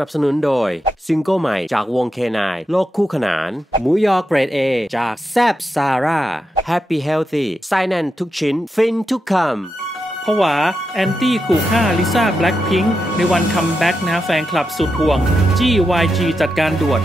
นับสนุนโดย ซิงเกิลใหม่จากวงเคนายโลกคู่ขนานหมูยอเกรด A จากแซบซาร่า Happy Healthy ไส้แน่นทุกชิ้น ฟินทุกคำผวา anti ขู่ฆ่าลิซ่าแบล็คพิงค์ในวัน comeback นะฮะแฟนคลับสุดห่วง จี้ YG จัดการด่วน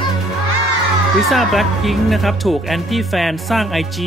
ลิซ่าแบล็คพิงค์นะครับ ถูก anti-fan สร้าง IG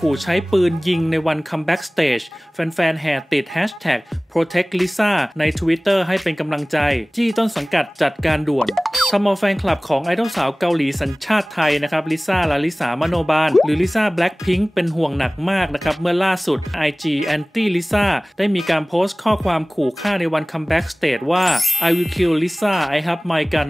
ขู่ใช้ปืนยิงในวัน comeback stage แฟนๆแห่ติดแฮชแท็ก Protect Lisa ใน Twitter ให้เป็นกำลังใจที่ต้นสังกัดจัดการด่วน ทำเอาแฟนคลับของไอดอลสาวเกาหลีสัญชาติไทยนะครับลิซ่าลาลิสามโนบาล หรือลิซ่าแบล็คพิงค์เป็นห่วงหนักมากนะครับ เมื่อล่าสุด IG Anti Lisa ได้มีการโพสต์ข้อความขู่ฆ่าในวัน comeback stage ว่า I will kill Lisa I have my gun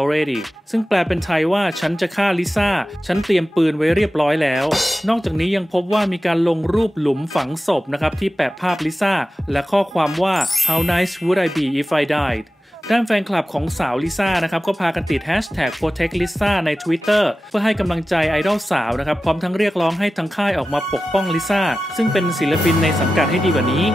already ซึ่งแปลเป็นไทยว่าฉันจะฆ่าลิซ่า ฉันเตรียมปืนไว้เรียบร้อยแล้ว นอกจากนี้ยังพบว่ามีการลงรูปหลุมฝังศพนะครับที่แปะภาพลิซ่าและข้อความว่า How nice would I be if I died ด้านแฟนคลับของสาวลิซ่านะครับก็พากันติด Hashtag Protect Lisa ใน Twitter เพื่อให้กำลังใจไอดอลสาวนะครับพร้อมทั้งเรียกร้องให้ทั้งค่ายออกมาปกป้องลิซ่าซึ่งเป็นศิลปินในสังกัดให้ดีกว่านี้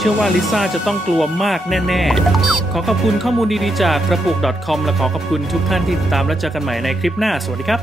เชื่อว่าลิซ่าจะต้องกลัวมากแน่ ๆ ขอขอบคุณข้อมูลดีๆจากกระปุก .com และขอขอบคุณทุกท่านที่ติดตามและเจอกันใหม่ในคลิปหน้าสวัสดีครับ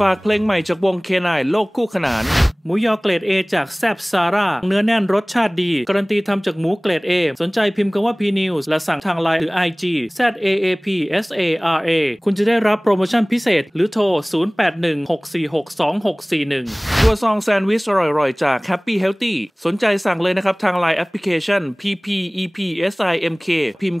ฝากเพลงใหม่จากวงเคนายโลกคู่ขนาน หมูยอเกรด A จากแซบซาร่าเนื้อแน่นรสชาติดี การันตีทำจากหมูเกรด A สนใจพิมพ์คำว่า P News และสั่งทางไลน์หรือ IG Z A A P S A R A คุณจะได้รับโปรโมชั่นพิเศษ หรือโทร 0816462641 ตัวซองแซนด์วิชอร่อยๆ จาก Happy Healthy สนใจสั่งเลยนะครับทางไลน์แอปพลิเคชัน P P E P S I M K พิมพ์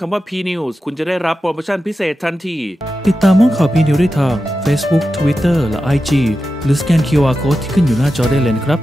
คำว่า P News คุณจะได้รับโปรโมชั่นพิเศษทันที ติดตามห้องข่าวพีนิวส์ได้ทาง Facebook Twitter และ IG หรือสแกน QR Code ที่ขึ้นอยู่หน้าจอได้เลยนะครับ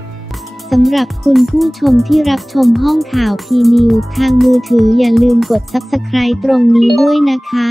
สำหรับคุณผู้ชมที่รับชมห้องข่าวพีนิวทางมือถืออย่าลืมกด Subscribe ตรงนี้ด้วยนะคะ